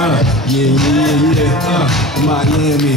Uh, yeah, yeah, yeah, yeah. Uh, Miami.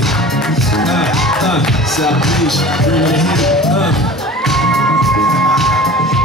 Uh, uh, South Beach, bring the heat. Uh.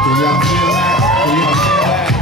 Can y'all feel that? Can y'all feel that?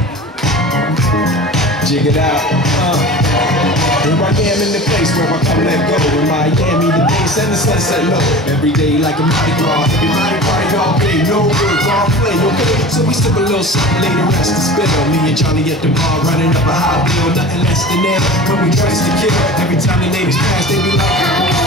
Jig it out. Uh. Here I am in the place where I come let go. In Miami, the and sunset low. Every day like a Mardi Gras. Everybody party all day. No work, all play, okay? So we sip a little something later, rest to spill. Me and Johnny at the bar running up a high bill. Nothing less than that. When we dress to kill. Every time the ladies pass, they be like,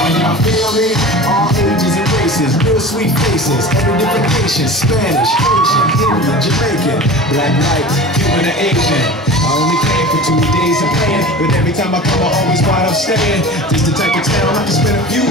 on, y'all feel me? All ages and races, real sweet faces. Every different nation, Spanish, Asian, Indian, Jamaican, black, white, Cuban, or Asian. I only came for two days of playing, but every time I come, I always wind up staying. This the type of town I can spend a few in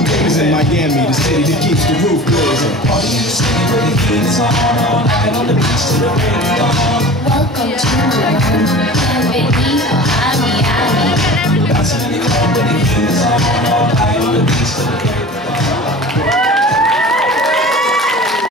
Miami, the city that keeps the roof blazing. Party in the city where the heat is on all night on the beach till the break of dawn. Welcome to.